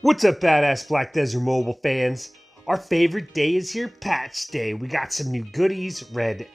What's up, badass Black Desert Mobile fans? Our favorite day is here, Patch Day. We got some new goodies, red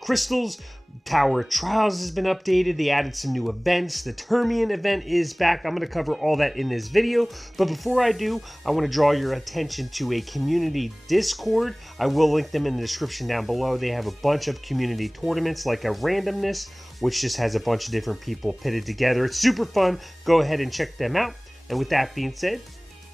crystals, Tower Trials has been updated. They added some new events. The Terrmian event is back. I'm going to cover all that in this video. But before I do, I want to draw your attention to a community Discord. I will link them in the description down below. They have a bunch of community tournaments like a randomness, which just has a bunch of different people pitted together. It's super fun. Go ahead and check them out. And with that being said,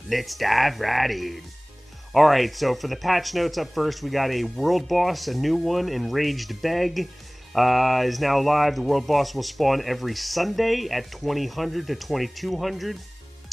let's dive right in. All right, so for the patch notes up first, we got a world boss, a new one, Enraged Bheg. Uh, is now live. The world boss will spawn every Sunday at 2000 to 2200.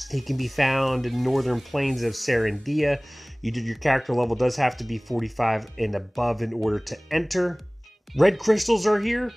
He can be found in northern plains of Serendia. You did your character level does have to be 45 and above in order to enter. Red crystals are here.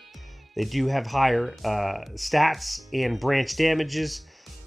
They do have higher uh, stats and branch damages.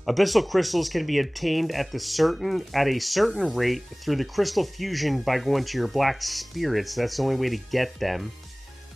Abyssal crystals can be obtained at the certain at a certain rate through the crystal fusion by going to your black spirits. That's the only way to get them.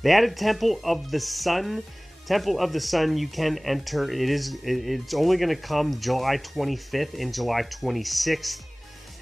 They added Temple of the Sun. Temple of the Sun you can enter. It is it's only going to come July 25th and July 26th.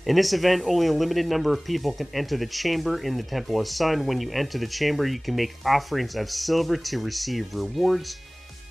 In this event, only a limited number of people can enter the chamber in the Temple of Sun. When you enter the chamber, you can make offerings of silver to receive rewards.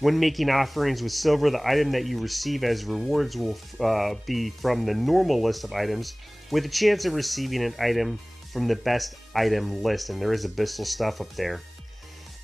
When making offerings with silver, the item that you receive as rewards will uh, be from the normal list of items, with a chance of receiving an item from the best item list, and there is abyssal stuff up there.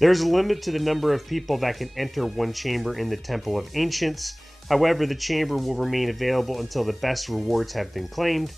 There's a limit to the number of people that can enter one chamber in the Temple of Ancients. However, the chamber will remain available until the best rewards have been claimed.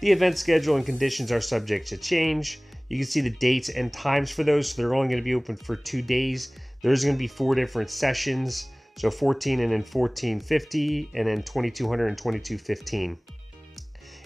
The event schedule and conditions are subject to change. You can see the dates and times for those, so they're only going to be open for two days. There's going to be four different sessions. So 14 and then 1450 and then 2200 and 2215.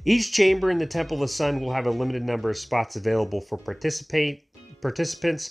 Each chamber in the Temple of the Sun will have a limited number of spots available for participate participants.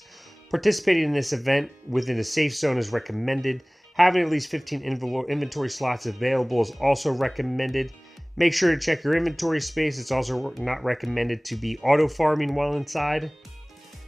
Participating in this event within a safe zone is recommended. Having at least 15 inventory slots available is also recommended. Make sure to check your inventory space. It's also not recommended to be auto farming while inside.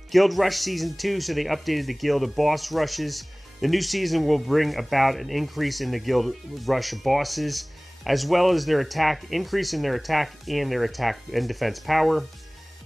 Guild Rush Season 2, so they updated the Guild of Boss Rushes. The new season will bring about an increase in the Guild Rush bosses, as well as their attack, increase in their attack and their attack and defense power.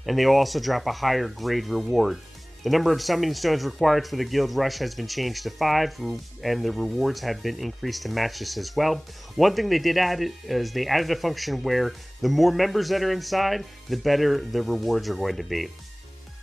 And they also drop a higher grade reward. The number of summoning stones required for the Guild Rush has been changed to five, and the rewards have been increased to match this as well. One thing they did add is they added a function where the more members that are inside, the better the rewards are going to be.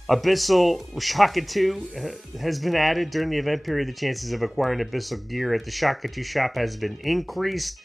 Abyssal 2 uh, has been added during the event period. The chances of acquiring Abyssal gear at the 2 shop has been increased.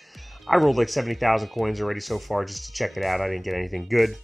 I rolled like 70,000 coins already so far just to check it out. I didn't get anything good.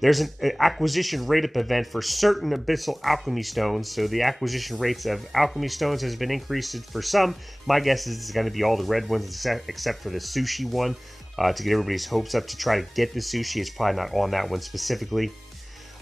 There's an acquisition rate up event for certain Abyssal Alchemy Stones. So the acquisition rates of Alchemy Stones has been increased for some. My guess is it's going to be all the red ones except for the Sushi one. Uh, to get everybody's hopes up to try to get the Sushi. It's probably not on that one specifically.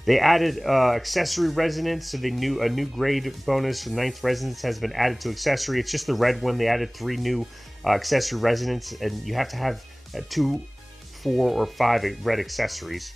They added uh, accessory resonance, so they knew a new grade bonus from ninth resonance has been added to accessory. It's just the red one. They added three new uh, accessory resonance, and you have to have uh, two, four, or five red accessories.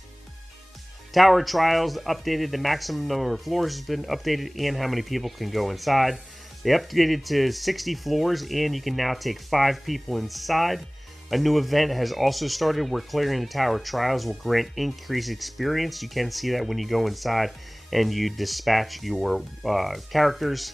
Tower Trials updated. The maximum number of floors has been updated, and how many people can go inside. They updated to 60 floors, and you can now take five people inside. A new event has also started where clearing the tower trials will grant increased experience. You can see that when you go inside and you dispatch your uh, characters.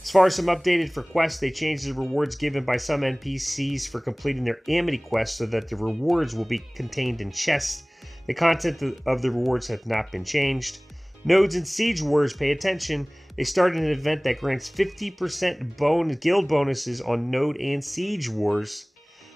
As far as some updated for quests, they changed the rewards given by some NPCs for completing their Amity quests so that the rewards will be contained in chests. The content of the rewards have not been changed. Nodes and Siege Wars, pay attention. They started an event that grants 50% bone guild bonuses on Node and Siege Wars.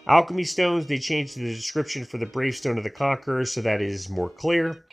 Alchemy stones, they changed the description for the Bravestone of the Conqueror so that is more clear.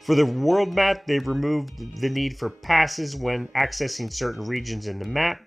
For the world map, they removed the need for passes when accessing certain regions in the map.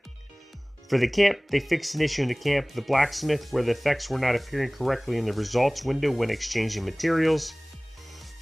For the camp, they fixed an issue in the camp, the blacksmith, where the effects were not appearing correctly in the results window when exchanging materials.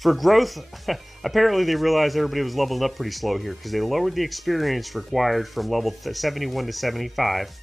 For growth, apparently they realized everybody was leveling up pretty slow here because they lowered the experience required from level 71 to 75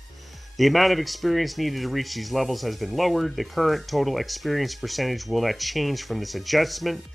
the amount of experience needed to reach these levels has been lowered. The current total experience percentage will not change from this adjustment.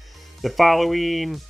The following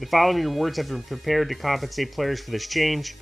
the following rewards have been prepared to compensate players for this change.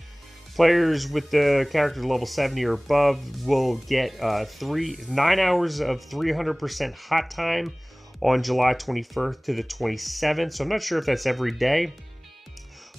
Players with the character level 70 or above will get uh, three nine hours of 300% hot time on July 21st to the 27th. So I'm not sure if that's every day.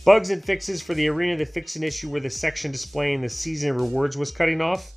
Bugs and fixes for the arena. They fix an issue where the section displaying the season rewards was cutting off.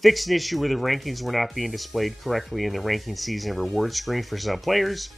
Fix an issue where the rankings were not being displayed correctly in the ranking season reward screen for some players.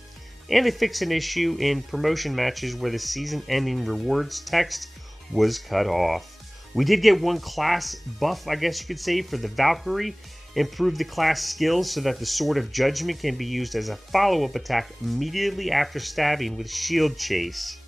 And they fixed an issue in promotion matches where the season ending rewards text was cut off. We did get one class buff, I guess you could say, for the Valkyrie. Improve the class skills so that the Sword of Judgment can be used as a follow up attack immediately after stabbing with Shield Chase.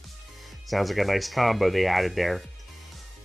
Sounds like a nice combo they added there.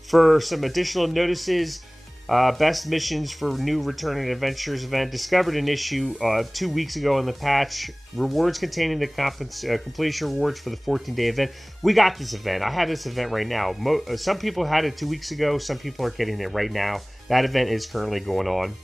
For some additional notices, uh, best missions for new Return and Adventures event discovered an issue uh, two weeks ago in the patch. Rewards containing the compens- uh, completion rewards for the 14 day event. We got this event. I have this event right now. Mo- uh, some people had it two weeks ago. Some people are getting it right now. That event is currently going on.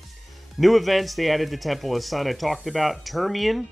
New events. They added the Temple of Sun I talked about. Terrmian.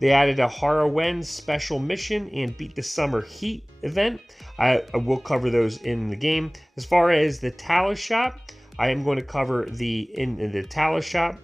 They added a Harrowen special mission and Beat the Summer Heat event. I, I will cover those in the game. As far as the Talus shop. I am going to cover the in, in the Talus shop.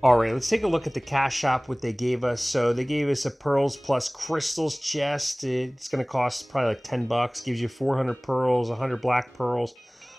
All right, let's take a look at the cash shop, what they gave us. So they gave us a pearls plus crystals chest. It's going to cost probably like 10 bucks. Gives you 400 pearls, 100 black pearls,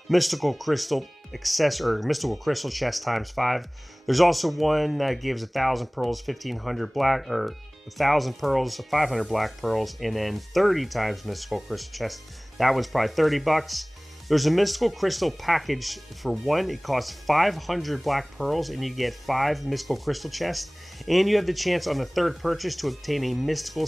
mystical crystal access or mystical crystal chest times five. There's also one that gives a thousand pearls, 1500 black or a thousand pearls, 500 black pearls, and then 30 times mystical crystal chest. That one's probably 30 bucks. There's a mystical crystal package for one. It costs 500 black pearls, and you get five mystical crystal chests. And you have the chance on the third purchase to obtain a mystical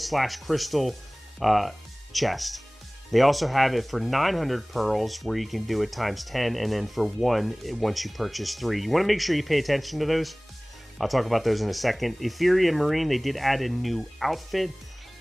slash crystal uh, chest. They also have it for 900 pearls, where you can do it times 10, and then for one once you purchase three. You want to make sure you pay attention to those. I'll talk about those in a second. Etheria Marine, they did add a new outfit.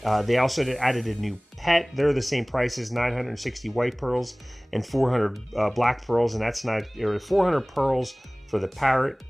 Uh, they also added a new pet. They're the same price as 960 white pearls and 400 uh, black pearls, and that's not or 400 pearls for the parrot.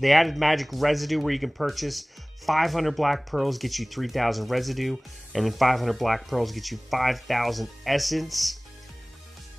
They added magic residue where you can purchase 500 black pearls get you 3000 residue, and then 500 black pearls get you 5000 essence.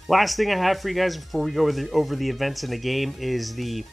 Last thing I have for you guys before we go over the, over the events in the game is the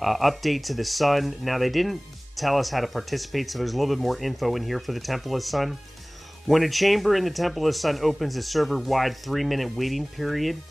uh, update to the sun. Now they didn't tell us how to participate, so there's a little bit more info in here for the Temple of Sun. When a chamber in the Temple of Sun opens, a server-wide three-minute waiting period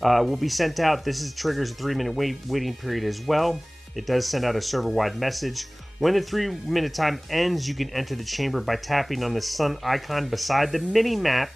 uh, will be sent out. This is triggers a three-minute wait, waiting period as well. It does send out a server-wide message. When the three-minute time ends, you can enter the chamber by tapping on the sun icon beside the mini-map.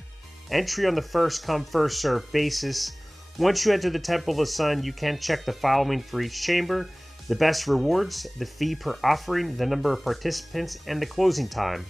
Entry on the first come, first serve basis. Once you enter the Temple of the Sun, you can check the following for each chamber the best rewards, the fee per offering, the number of participants, and the closing time.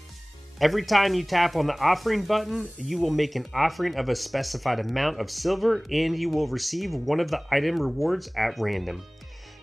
Every time you tap on the offering button, you will make an offering of a specified amount of silver and you will receive one of the item rewards at random.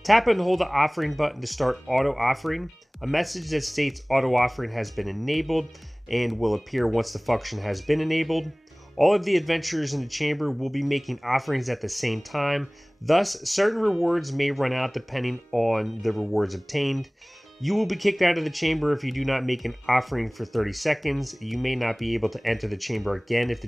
Tap and hold the offering button to start auto offering. A message that states auto offering has been enabled and will appear once the function has been enabled. All of the adventurers in the chamber will be making offerings at the same time, thus, certain rewards may run out depending on the rewards obtained. You will be kicked out of the chamber if you do not make an offering for 30 seconds. You may not be able to enter the chamber again if the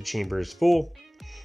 chamber is full.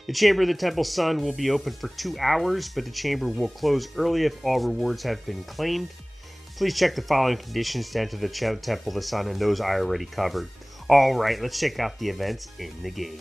The Chamber of the Temple Sun will be open for two hours, but the chamber will close early if all rewards have been claimed. Please check the following conditions to enter the Temple of the Sun, and those I already covered. Alright, let's check out the events in the game.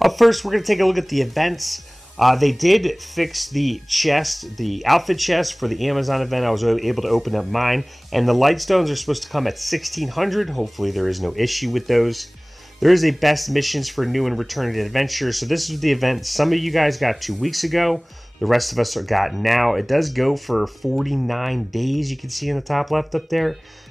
Up first, we're going to take a look at the events. Uh, they did fix the chest, the outfit chest for the Amazon event. I was able to open up mine, and the light stones are supposed to come at 1600. Hopefully, there is no issue with those. There is a best missions for new and returning adventures. So this is the event some of you guys got two weeks ago. The rest of us are got now. It does go for 49 days. You can see in the top left up there.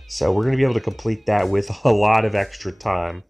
So we're going to be able to complete that with a lot of extra time.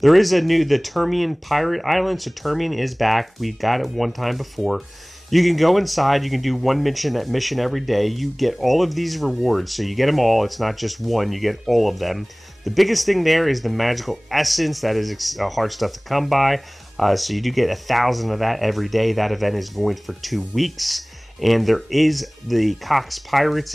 There is a new, the Terrmian Pirate Island. So Terrmian is back. We got it one time before. You can go inside. You can do one mission that mission every day. You get all of these rewards. So you get them all. It's not just one. You get all of them. The biggest thing there is the magical essence. That is uh, hard stuff to come by. Uh, so you do get a thousand of that every day. That event is going for two weeks. And there is the Cox Pirates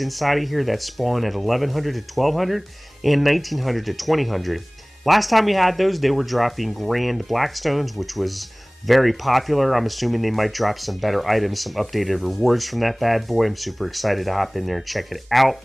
inside of here that spawn at 1100 to 1200 and 1900 to 2000. Last time we had those, they were dropping Grand Blackstones, which was very popular. I'm assuming they might drop some better items, some updated rewards from that bad boy. I'm super excited to hop in there and check it out.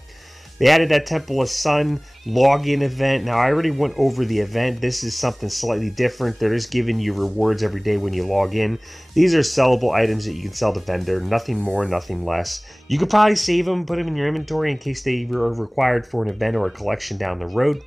They added that Temple of Sun login event. Now, I already went over the event. This is something slightly different. They're just giving you rewards every day when you log in. These are sellable items that you can sell to vendor. Nothing more, nothing less. You could probably save them, put them in your inventory in case they are required for an event or a collection down the road.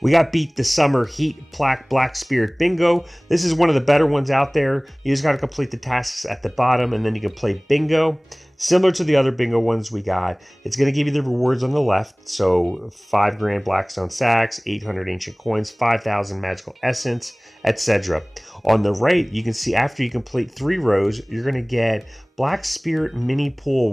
We got Beat the Summer Heat Plaque Black Spirit Bingo. This is one of the better ones out there. You just got to complete the tasks at the bottom and then you can play bingo. Similar to the other bingo ones we got, it's going to give you the rewards on the left. So 5 grand Blackstone Sacks, 800 ancient coins, 5,000 magical essence, etc. On the right, you can see after you complete three rows, you're going to get Black Spirit Mini Pool,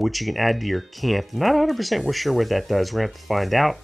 which you can add to your camp. Not 100% we're sure what that does. We're going to have to find out.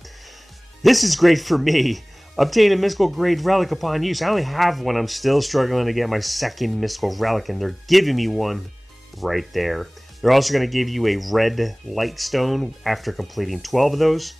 This is great for me. Obtain a mystical grade relic upon use. I only have one. I'm still struggling to get my second mystical relic, and they're giving me one right there. They're also going to give you a red light stone after completing 12 of those.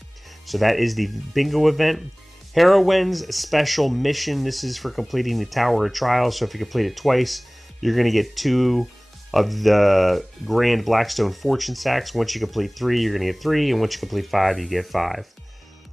So that is the bingo event. Heroine's special mission. This is for completing the Tower of Trials. So if you complete it twice, you're going to get two of the Grand Blackstone Fortune Sacks. Once you complete three, you're going to get three. And once you complete five, you get five.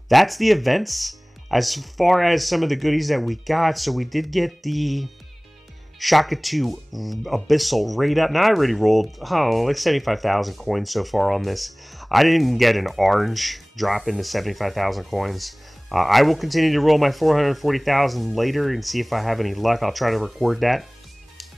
That's the events. As far as some of the goodies that we got, so we did get the Shakatu Abyssal rate up. Now I already rolled, oh, like 75,000 coins so far on this. I didn't get an orange drop into 75,000 coins. Uh, I will continue to roll my 440,000 later and see if I have any luck. I'll try to record that.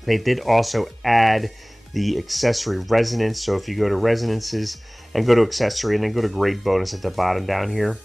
They did also add the accessory resonance. So if you go to resonances and go to accessory and then go to grade bonus at the bottom down here,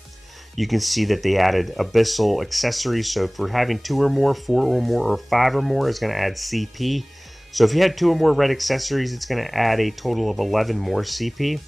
you can see that they added abyssal accessories. So if we're having two or more, four or more, or five or more, it's going to add CP. So if you had two or more red accessories, it's going to add a total of 11 more CP.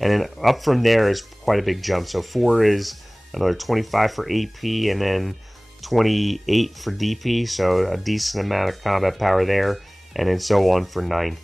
And then up from there is quite a big jump. So four is another 25 for AP and then 28 for DP. So a decent amount of combat power there. And then so on for ninth.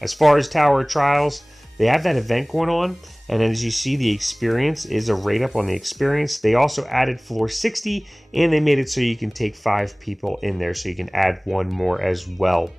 As far as Tower Trials, they have that event going on. And as you see, the experience is a rate up on the experience. They also added floor 60 and they made it so you can take five people in there. So you can add one more as well.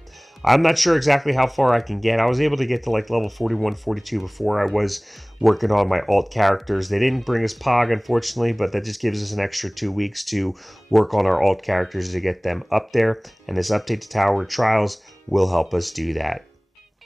I'm not sure exactly how far I can get. I was able to get to like level 41, 42 before I was working on my alt characters. They didn't bring us Pog, unfortunately, but that just gives us an extra two weeks to work on our alt characters to get them up there. And this update to Tower Trials will help us do that.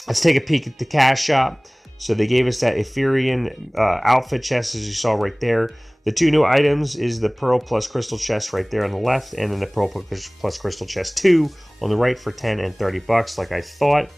Let's take a peek at the cash shop. So they gave us that Ephirian uh, outfit chest as you saw right there. The two new items is the Pearl plus Crystal chest right there on the left, and then the Pearl plus Crystal chest 2 on the right for 10 and 30 bucks, like I thought.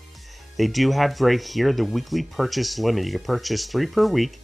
They do have right here the weekly purchase limit. You can purchase three per week.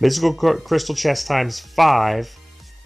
Mystical Crystal chest times five,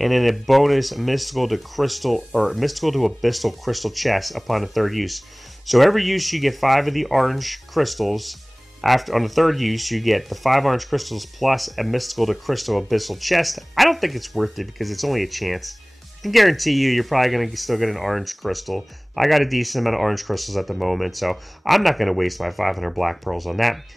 and then a bonus mystical to crystal or mystical to abyssal crystal chest upon a third use. So every use you get five of the orange crystals after on the third use, you get the five orange crystals plus a mystical to crystal abyssal chest. I don't think it's worth it because it's only a chance. I can guarantee you, you're probably going to still get an orange crystal. I got a decent amount of orange crystals at the moment, so I'm not going to waste my 500 black pearls on that.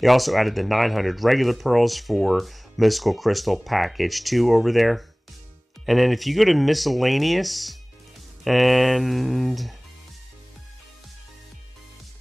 They also added the 900 regular pearls for mystical crystal package 2 over there. And then if you go to miscellaneous and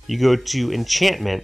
you go to enchantment,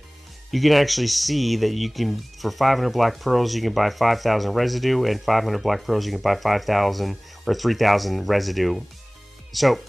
you can actually see that you can, for 500 black pearls, you can buy 5,000 residue, and 500 black pearls, you can buy 5,000 or 3,000 residue. So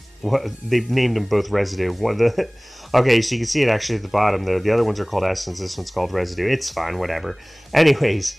they've named them both residue. One the okay, so you can see it actually at the bottom though The other ones are called essence. This one's called residue. It's fine, whatever. Anyways,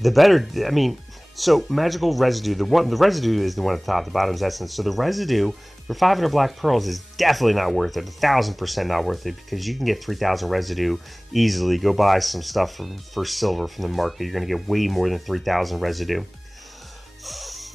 the better. I mean, so magical residue. The one, the residue is the one at the top. The bottom is essence. So the residue for 500 black pearls is definitely not worth it. A thousand percent not worth it because you can get 3,000 residue easily. Go buy some stuff for, for silver from the market. You're going to get way more than 3,000 residue.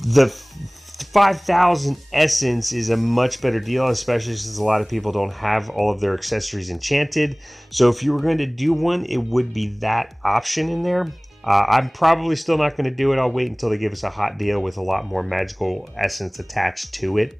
The 5,000 essence is a much better deal, especially since a lot of people don't have all of their accessories enchanted. So if you were going to do one, it would be that option in there. Uh, I'm probably still not going to do it. I'll wait until they give us a hot deal with a lot more magical essence attached to it.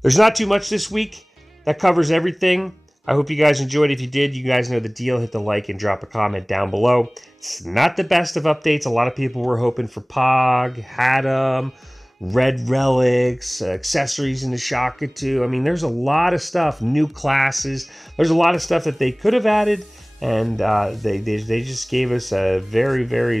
There's not too much this week. That covers everything. I hope you guys enjoyed. If you did, you guys know the deal. Hit the like and drop a comment down below. It's not the best of updates. A lot of people were hoping for Pog, Hadum, red relics, accessories in the Shakatu. I mean, there's a lot of stuff, new classes. There's a lot of stuff that they could have added, and uh, they, they, they just gave us a very, very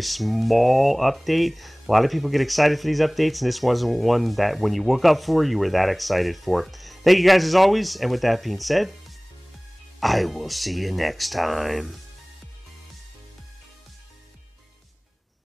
small update. A lot of people get excited for these updates, and this wasn't one that when you woke up for, you were that excited for. Thank you guys as always, and with that being said, I will see you next time.